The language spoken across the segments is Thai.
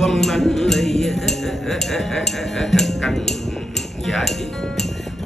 วงนั้นเลยกันใหญ่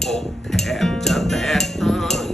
อกแทบจะแตกตาย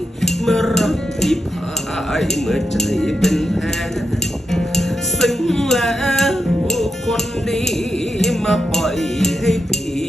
เมื่อรักที่พายเมื่อใจเป็นแพ้ซึ่งแล้วคนดีมาปล่อยให้พี่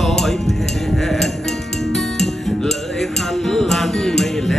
ลอยแพเลยหันหลังไม่แล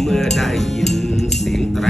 เมื่อได้ยินเสียงแตร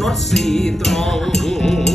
รถสีตรอง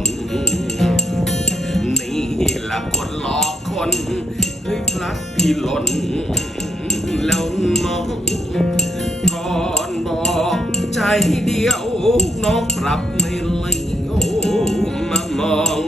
น นี่แหละคนหลอกคนเฮ้ยพลัดพี่หล่น แล้วน้องก่อนบอกใจเดียว น้องกลับไม่เลี้ยวมามอง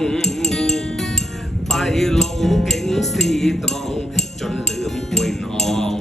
ไปลงเก่งสีตรอง จนลืมหวยน้อง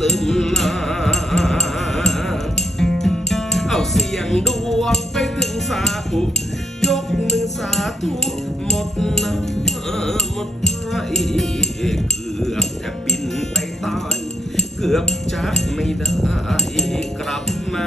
ลืมนา เสียงดวงไปถึงสาธุยกมือสาธุหมดน้ำหมดไรเกือบจะบินไปตายเกือบจะไม่ได้กลับมา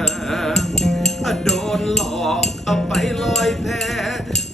โดนหลอกเอาไปลอยแพ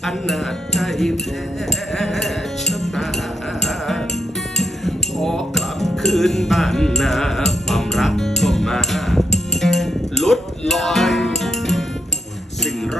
อนาจใจแท้ชะตาพอกลับคืนบ้านนาความรักก็มาลุดลอย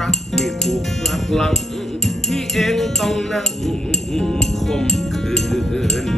รักไม่ถูกหลักหลัง ที่เองต้องนั่งคมคืน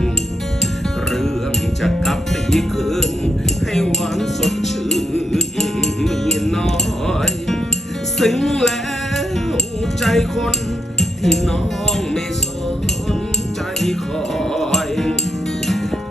เรื่องจะกลับตีคืน ให้หวานสดชื่นมีน้อย ซึ้งแล้วใจคนที่น้องไม่สนใจคอย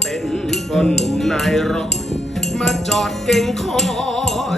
เป็นพอหนุ่มนายร้อย มาจอดเก่งคอ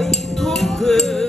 ยทุกคืน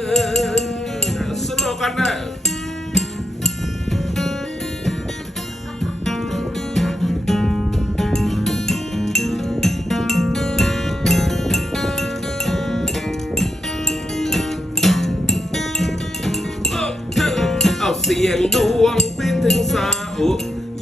สียงดวงไปถึงสาอุ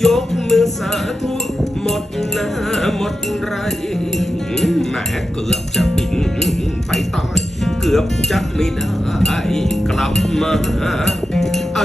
ยกมือสาธุหมดหน้าหมดไรแหมเกือบจะบินไปตายเกือบจะไม่ได้กลับมา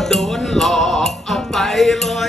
โดนหลอกเอาไปลอย